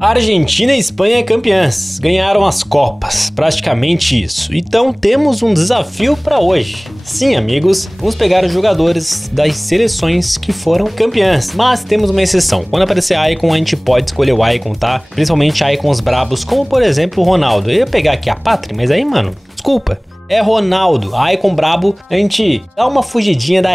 Argentina e Espanha campeãs, ganharam as Copas, praticamente isso. Então temos um desafio para hoje. Sim, amigos, vamos pegar os jogadores das seleções que foram campeãs, mas temos uma exceção. Quando aparecer Icon, a gente pode escolher o Icon, tá? Principalmente Icons brabos, como por exemplo o Ronaldo. Eu ia pegar aqui a Pátria, mas aí, mano, desculpa, é Ronaldo, Icon brabo, a gente dá uma fugidinha da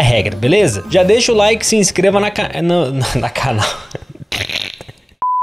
regra, beleza? Já deixa o like, se inscreva na, ca... no, na canal.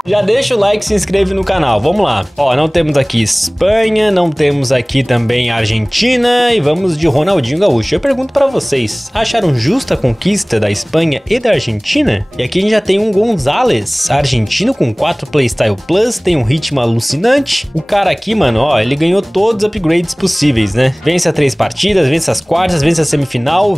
Já deixa o like e se inscreve no canal, vamos lá. Ó, não temos aqui Espanha, não temos aqui também Argentina e vamos de Ronaldinho Gaúcho. Eu pergunto para vocês, acharam justa a conquista da Espanha e da Argentina? E aqui a gente já tem um Gonzalez, argentino com 4 Playstyle Plus, tem um ritmo alucinante. O cara aqui, mano, ó, ele ganhou todos os upgrades possíveis, né? Vence a três partidas, vence as quartas, vence a semifinal,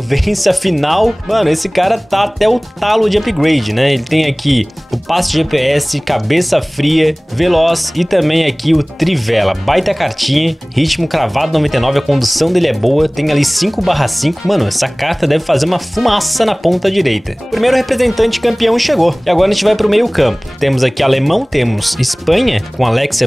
vence a final. Mano, esse cara tá até o talo de upgrade, né? Ele tem aqui o passe de GPS, cabeça fria, veloz e também aqui o Trivela. Baita cartinha, ritmo cravado 99, a condução dele é boa, tem ali 5/5. Mano, essa carta deve fazer uma fumaça na ponta direita. Primeiro representante campeão chegou. E agora a gente vai pro meio campo. Temos aqui alemão, temos Espanha com Alexia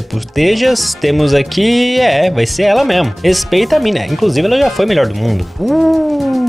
Putejas, temos aqui, é, vai ser ela mesmo. Respeita a mina, inclusive ela já foi melhor do mundo. Uh,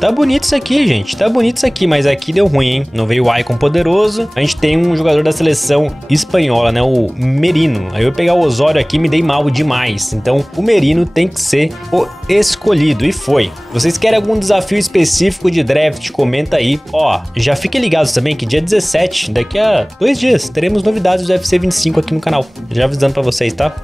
tá bonito isso aqui, gente, tá bonito isso aqui, mas aqui deu ruim, hein? Não veio o Icon poderoso. A gente tem um jogador da seleção espanhola, né? O Merino. Aí eu pegar o Osório aqui me dei mal demais. Então o Merino tem que ser o escolhido. E foi. Vocês querem algum desafio específico de draft? Comenta aí. Ó, já fiquem ligados também que dia 17, daqui a dois dias, teremos novidades do UFC 25 aqui no canal. Já avisando pra vocês, tá?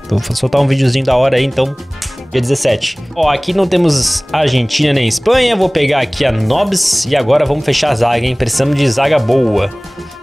Vou soltar um videozinho da hora aí, então dia 17. Ó, aqui não temos Argentina nem Espanha, vou pegar aqui a Nobs e agora vamos fechar a zaga, hein? Precisamos de zaga boa.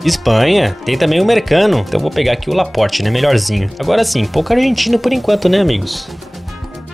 Espanha, tem também o Mercano, então vou pegar aqui o Laporte, né? Melhorzinho. Agora sim, pouco argentino por enquanto, né, amigos?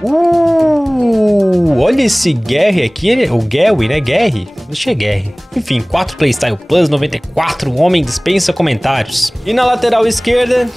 Uh, olha esse Guerre aqui, ele, o Gary, né? Guerre? Deixa Guerre. Enfim, 4 Playstyle Plus, 94, o homem dispensa comentários. E na lateral esquerda,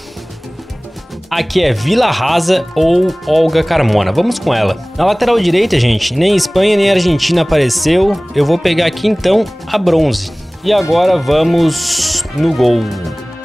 Aqui é Vila Rasa ou Olga Carmona. Vamos com ela. Na lateral direita, gente, nem Espanha nem Argentina apareceu. Eu vou pegar aqui então a bronze. E agora vamos no gol.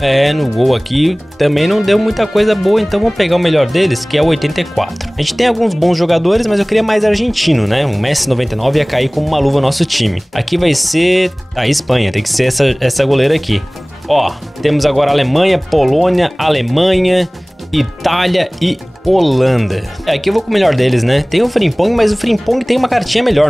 É, no gol aqui também não deu muita coisa boa, então vou pegar o melhor deles, que é o 84. A gente tem alguns bons jogadores, mas eu queria mais argentino, né? O Messi 99 ia cair como uma luva no nosso time. Aqui vai ser a Espanha, tem que ser essa, essa goleira aqui. Ó, temos agora Alemanha, Polônia, Alemanha, Itália e Holanda. É, aqui eu vou com o melhor deles, né? Tem o Frimpong, mas o Frimpong tem uma cartinha melhor,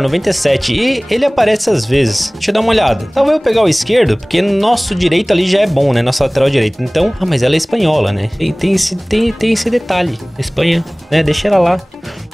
97. E ele aparece às vezes. Deixa eu dar uma olhada. Talvez eu pegar o esquerdo, porque nosso direito ali já é bom, né? Nosso lateral direito. Então, ah, mas ela é espanhola, né? Tem, tem, esse, tem, tem esse detalhe. Espanha, né? Deixa ela lá.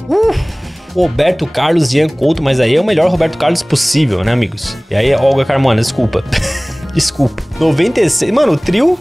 Uh! Roberto Carlos Ian Couto, mas aí é o melhor Roberto Carlos possível, né, amigos? E aí, Olga Carmona, desculpa. desculpa. 96. Mano, o trio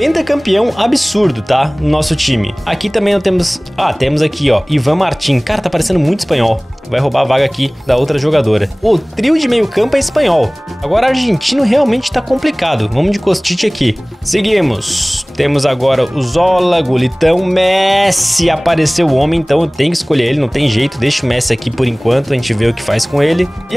Pentacampeão absurdo, tá? No nosso time. Aqui também nós temos... Ah, temos aqui, ó. Ivan Martin. Cara, tá parecendo muito espanhol. Vai roubar a vaga aqui da outra jogadora. O trio de meio campo é espanhol. Agora argentino realmente tá complicado. Vamos de Costite aqui. Seguimos. Temos agora o Zola, Gulitão, Messi. Apareceu o homem, então eu tenho que escolher ele. Não tem jeito. Deixa o Messi aqui por enquanto. A gente vê o que faz com ele. E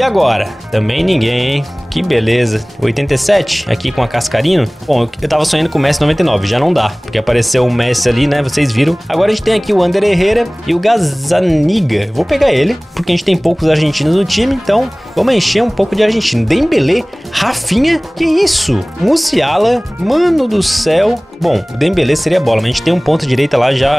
agora? Também ninguém, hein? Que beleza. 87, aqui com a Cascarino. Bom, eu tava sonhando com o Messi 99, já não dá, porque apareceu o Messi ali, né? Vocês viram. Agora a gente tem aqui o Ander Herrera e o Gazaniga. Vou pegar ele, porque a gente tem poucos argentinos no time, então vamos encher um pouco de argentino. Dembele, Rafinha, que isso? Musiala, mano do céu. Bom, o Dembele seria bola, mas a gente tem um ponto direita lá já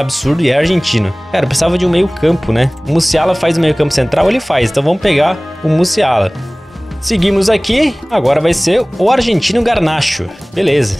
absurdo e é argentino. Cara, precisava de um meio campo, né? O Musiala faz o meio campo central, ele faz, então vamos pegar o Musiala. Seguimos aqui, agora vai ser o argentino Garnacho. Beleza.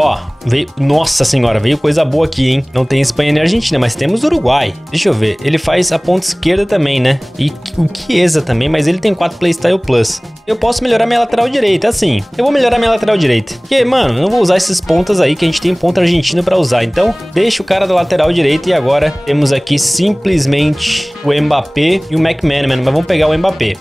Ó, veio... Nossa senhora, veio coisa boa aqui, hein? Não tem Espanha nem Argentina, mas temos Uruguai. Deixa eu ver. Ele faz a ponta esquerda também, né? E o Chiesa também, mas ele tem 4 Playstyle Plus. Eu posso melhorar minha lateral direita, assim. Eu vou melhorar minha lateral direita. Porque, mano, eu não vou usar esses pontas aí que a gente tem ponta argentina pra usar. Então, deixa o cara da lateral direita e agora temos aqui simplesmente o Mbappé e o McManaman. Mas vamos pegar o Mbappé.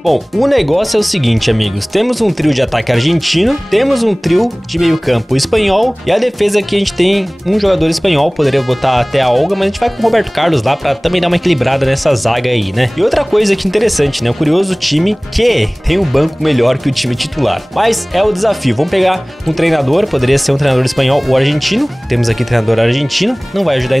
Bom, o negócio é o seguinte, amigos. Temos um trio de ataque argentino, temos um trio de meio campo espanhol E a defesa aqui a gente tem um jogador espanhol, poderia botar até a Olga, mas a gente vai com o Roberto Carlos lá para também dar uma equilibrada nessa zaga aí, né? E outra coisa que interessante, né? O curioso time que tem um banco melhor que o time titular. Mas é o desafio. Vamos pegar um treinador, poderia ser um treinador espanhol ou argentino. Temos aqui treinador argentino, não vai ajudar em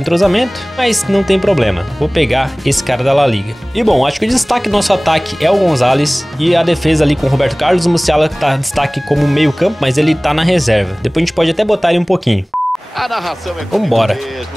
entrosamento, mas não tem problema. Vou pegar esse cara da La Liga. E bom, acho que o destaque do nosso ataque é o Gonzalez e a defesa ali com o Roberto Carlos. O Musiala tá destaque como meio campo, mas ele tá na reserva. Depois a gente pode até botar ele um pouquinho. A narração é Vambora. mesmo,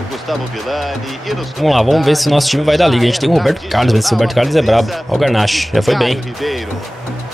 e Vamos lá, vamos ver se o nosso time vai dar liga. A gente tem o Roberto Carlos, mas esse Roberto Carlos é brabo. Olha o Garnacho, já foi bem.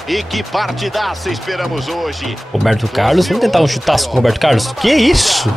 E que partidaça esperamos hoje. Roberto Carlos, vamos tentar um chutaço com o Roberto Carlos? Que isso?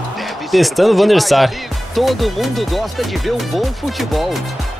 Testando o Van der Sar. Todo mundo gosta de ver um bom futebol.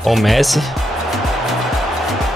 Ó o Messi.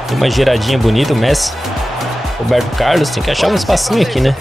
Tem uma giradinha bonita, o Messi. Roberto Carlos, tem que achar um espacinho aqui, né?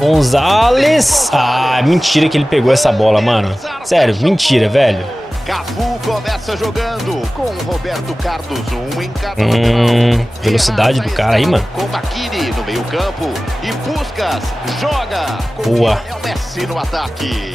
Gonzalez. Ah, mentira que ele pegou essa bola, mano. Sério, mentira, velho. Cafu começa jogando com Roberto Carlos, um em cada Hum, velocidade do cara aí, mano. Com Makini no meio campo e Puskas joga com Boa. Lionel Messi no ataque.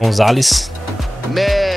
Gonzalez. Messi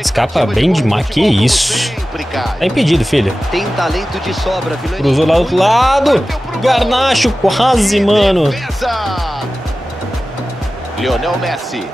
Escapa bem demais. Que isso? Tá impedido, filho. Tem talento de sobra. Cruzou lá do outro lado. Garnacho, quase, mano. Lionel Messi.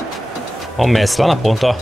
Ó o Messi lá na ponta, ó.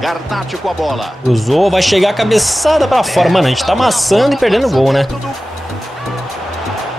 Garnacho com a bola. Cruzou, vai chegar a cabeçada pra fora. Mano, a gente tá amassando e perdendo gol, né?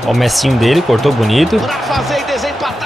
Ó o Messinho dele, cortou bonito.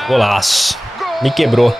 Golaço. Me quebrou.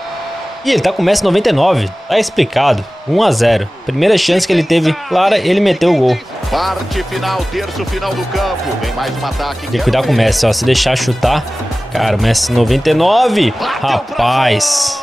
E ele tá com o Messi 99. Tá explicado. 1 a 0 Primeira chance que ele teve clara, ele meteu o gol. Parte final, terço final do campo. Vem mais um ataque. Tem que cuidar com o Messi, ó. Se deixar chutar. Cara, o Messi 99. Rapaz.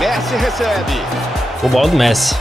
Messi recebe. O bola do Messi.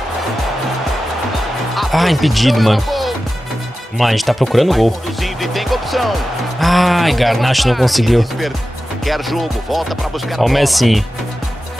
Ah, impedido, mano. Vamos lá, a gente tá procurando gol. Tem opção. Ai, Garnacho não conseguiu. Quer jogo, volta pra buscar Ó o bola.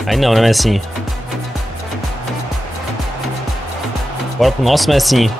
Aí não, né, Messinho? Bora pro nosso Messinho.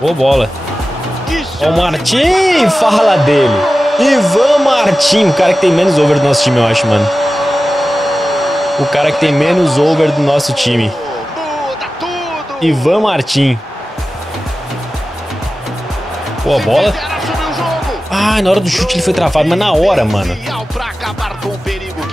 Boa bola. Ó o. Martim, fala dele. Ivan Martim, o cara que tem menos over do nosso time, eu acho, mano. O cara que tem menos over do nosso time. Ivan Martim. Boa bola. Ah, na hora do chute ele foi travado, mas na hora, mano.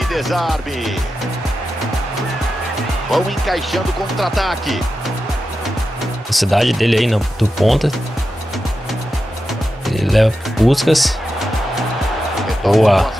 Desarme. Vão encaixando contra-ataque. Velocidade dele aí no, do ponta. Ele leva buscas. Boa.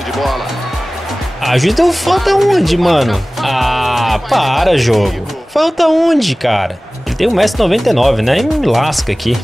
a juiz deu falta onde, mano? Ah, para, jogo. Falta onde, cara? Ele tem o Messi 99, né? E me lasca aqui.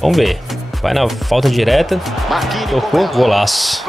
Vamos ver. Vai na falta direta. Tocou, golaço.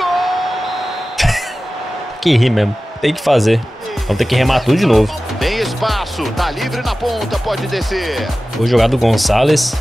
Que ri mesmo. Tem que fazer. Vamos ter que remar tudo de novo. Tem espaço, tá livre na ponta, pode descer. Vou jogar do Gonçalves.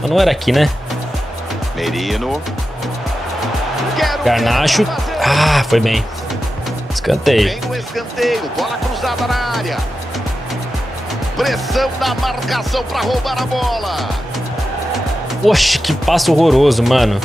Mas não era aqui, né? Merino. Garnacho. Ah, foi bem. Escanteio. Vem o escanteio, bola cruzada na área. Pressão da marcação para roubar a bola. Poxa, que passo horroroso, mano.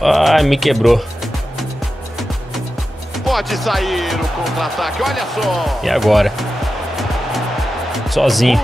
Ai, me quebrou. Pode sair o contra-ataque, olha só. E agora? Sozinho.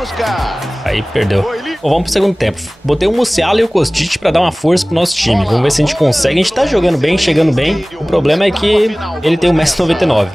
Aí perdeu. Bom, vamos pro segundo tempo. Botei o Musiala e o Kostic pra dar uma força pro nosso time. Vamos ver se a gente consegue. A gente tá jogando bem, chegando bem. O problema é que ele tem o Messi 99.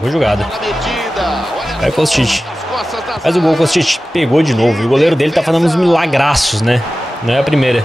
Boa jogada. Vai, Kostic. Faz o gol. Kostic. Pegou de novo. E o goleiro dele tá fazendo uns milagraços, né? Não é a primeira.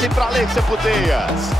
Passe para Alexia Puteias.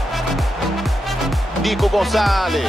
Nico Gonçalves.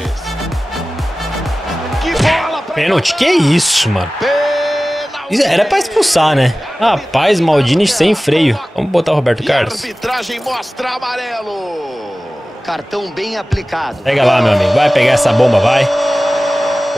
Que bola pra Pênalti? Que isso, mano? Pênalti. Isso Era pra expulsar, né? Rapaz, Maldini sem freio. Vamos botar o Roberto Carlos. arbitragem mostra amarelo. Cartão bem aplicado. Pega lá, meu amigo. Vai pegar essa bomba, vai.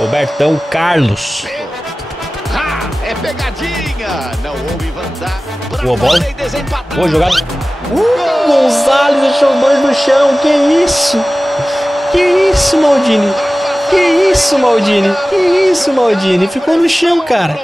Robertão Carlos. É pegadinha. Não houve vantagem. Boa bola. Boa jogada. Uh, Gonzalez achou dois no chão. Que isso? Que isso, Maldini? Que isso, Maldini? Que isso, Maldini? Ficou no chão, cara.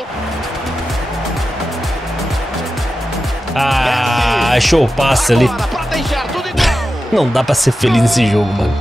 Ah, show passa ali. Agora pra deixar tudo igual. Não dá pra ser feliz nesse jogo, mano.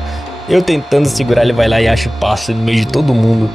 Eu tentando segurar, ele vai lá e acha o passe no meio de todo mundo.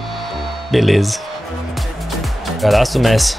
Beleza. Cadastro Messi.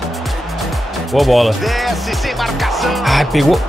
Boa bola. Desce sem marcação. Ai, pegou.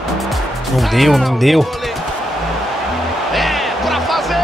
Não deu, não deu. É pra fazer.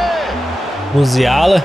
Musiala.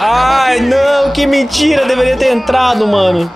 Ai, não, que mentira. Deveria ter entrado, mano.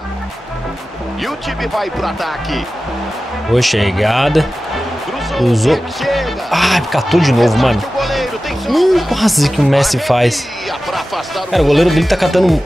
E o time vai pro ataque. Boa chegada. Cruzou. Usou. Ai, catou de novo, mano. Hum, quase que o Messi faz. Cara, o goleiro dele tá catando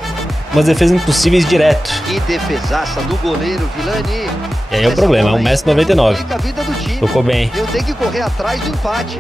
umas defesas impossíveis direto. Que defesaça do goleiro, Vilani. E aí é o problema, é o Messi 99. complica a vida do time. Tocou bem. Eu tenho que correr atrás do empate.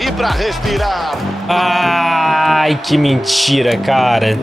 E pra respirar. Ai, que mentira, cara.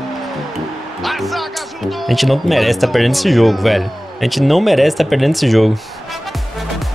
A gente não merece estar perdendo esse jogo, velho. A gente não merece estar perdendo esse jogo.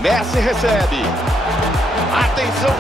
Messi recebe.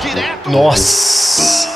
Direto. Nossa.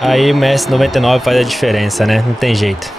Aí o Messi 99 faz a diferença, né? Não tem jeito.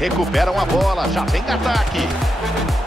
Recuperam a bola, já vem ataque.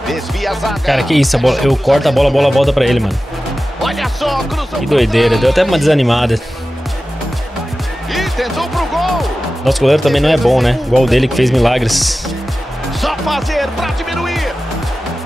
Desvia a zaga. Cara, que isso, a bola, eu corto a bola, a bola volta pra ele, mano. Olha só, cruzou. Que doideira, deu até uma desanimada. E tentou pro gol. Nosso goleiro também não é bom, né? Igual o dele que fez milagres. Só fazer pra diminuir.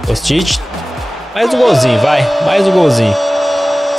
Ostich. Mais um golzinho, vai. Mais um golzinho.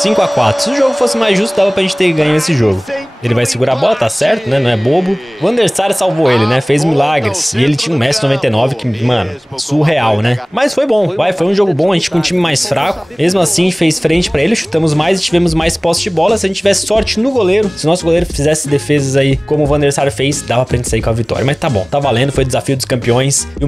5 a 4 Se o jogo fosse mais justo, dava pra gente ter ganho esse jogo. Ele vai segurar a bola, tá certo, né? Não é bobo. O Van der Sar salvou ele, né? Fez milagres. E ele tinha um Messi 99 que, mano, surreal, né? Mas foi bom. Vai, foi um jogo bom. A gente com um time mais fraco. Mesmo assim, fez frente pra ele. Chutamos mais e tivemos mais posse de bola. Se a gente tivesse sorte no goleiro, se nosso goleiro fizesse defesas aí como o Van der Sar fez, dava pra gente sair com a vitória. Mas tá bom, tá valendo. Foi o desafio dos campeões. E o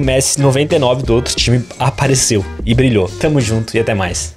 Messi 99 do outro time apareceu e brilhou. Tamo junto e até mais.